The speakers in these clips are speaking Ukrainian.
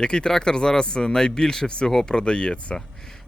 Який трактор зараз найбільше всього продається?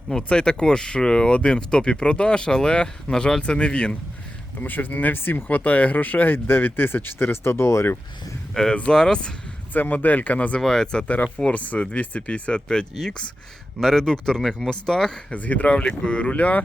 Ну, цей також е, один в топі продаж, але, на жаль, це не він. Тому що не всім вистачає грошей 9400 доларів. Е, Зараз ця моделька називається TerraForce 255X на редукторних мостах з гідравлікою руля.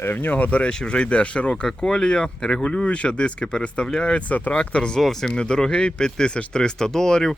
Е, В нього, до речі, вже йде широка колія, регулююча, диски переставляються. Трактор зовсім недорогий, 5300 доларів.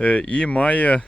Е, І має е,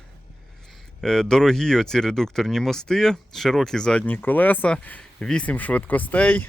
дорогі оці редукторні мости, широкі задні колеса, 8 швидкостей,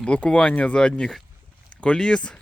блокування задніх коліс,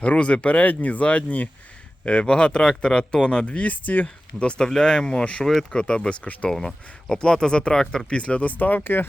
грузи передні, задні. Е, Вага трактора тона 200. Доставляємо швидко та безкоштовно. Оплата за трактор після доставки.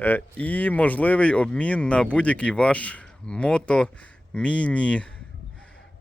Е, І можливий обмін на будь-який ваш мото, міні, е,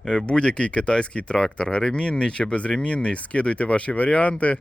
будь-який китайський трактор. Ремінний чи безремінний. Скидуйте ваші варіанти.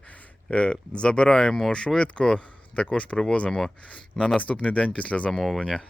Е, Забираємо швидко, також привозимо на наступний день після замовлення.